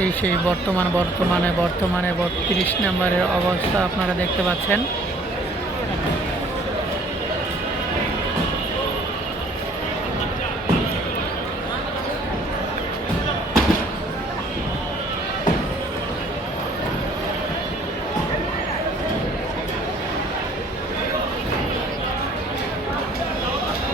এই সেই বর্তমান বর্তমানে বর্তমানে বত্রিশ নম্বরের অবস্থা আপনারা দেখতে পাচ্ছেন।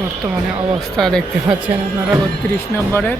বর্তমানে অবস্থা দেখতে পাচ্ছেন আপনারা বত্রিশ নম্বরের।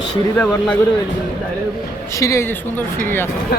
সিঁড়ি ব্যবহার না করে সিঁড়ি এই যে সুন্দর সিঁড়ি আছে।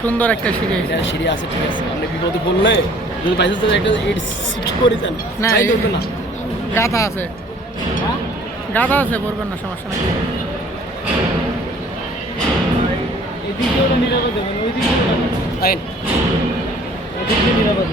সুন্দর একটা সিঁড়ি আছে। সিঁড়ি আছে ঠিক আছে। আপনি বিপদে বললে যদি বাইসেন্স একটা ইট সিট করে দেন। না, এই- ধরবে না। গাথা আছে। গাথা আছে বলবেন না সমস্যা নেই। এদিকে নিরাপদ দেবেন ওই দিকে নিরাপদ না।